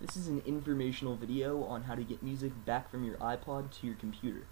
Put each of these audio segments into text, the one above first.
This is an informational video on how to get music back from your iPod to your computer.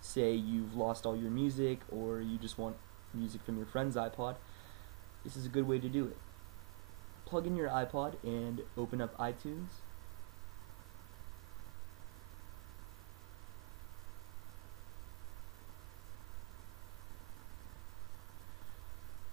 Say you've lost all your music or you just want music from your friend's iPod. This is a good way to do it. Plug in your iPod and open up iTunes.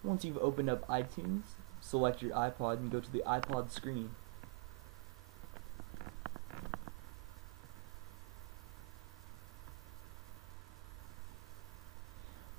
Once you've opened up iTunes, select your iPod and go to the iPod screen.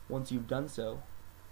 Once you've done so,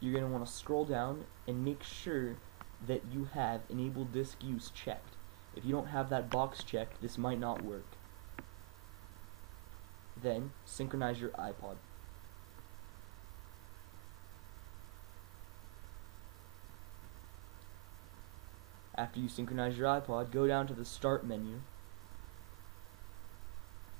you're going to want to scroll down and make sure that you have enable disk use checked. If you don't have that box checked, this might not work. Then, synchronize your iPod. After you synchronize your iPod, go down to the Start menu,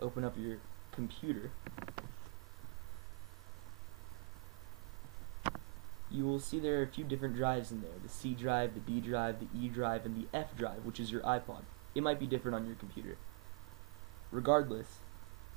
open up your computer, you will see there are a few different drives in there. The C drive, the D drive, the E drive, and the F drive, which is your iPod. It might be different on your computer. Regardless,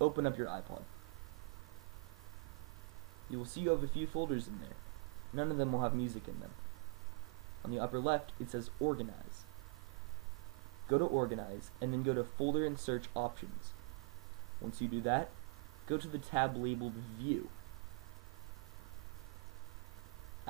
open up your iPod. You will see you have a few folders in there. None of them will have music in them. On the upper left, it says Organize. Go to Organize, and then go to Folder and Search Options. Once you do that, go to the tab labeled View.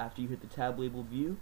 After you hit the tab labeled View,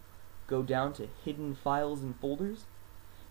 go down to Hidden Files and Folders,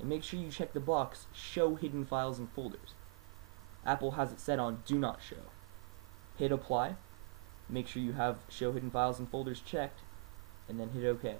and make sure you check the box Show Hidden Files and Folders. Apple has it set on Do Not Show. Hit Apply, make sure you have Show Hidden Files and Folders checked, and then hit OK.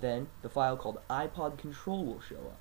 Then, the file called iPod Control will show up.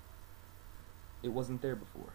It wasn't there before.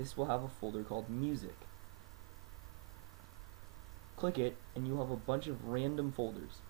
This will have a folder called Music. Click it, and you'll have a bunch of random folders.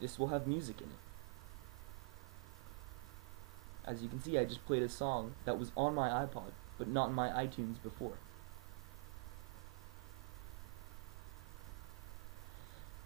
This will have music in it. As you can see, I just played a song that was on my iPod, but not in my iTunes before.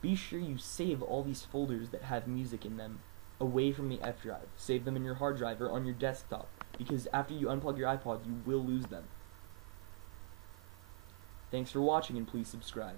Be sure you save all these folders that have music in them away from the F drive. Save them in your hard drive or on your desktop, because after you unplug your iPod, you will lose them. Thanks for watching and please subscribe.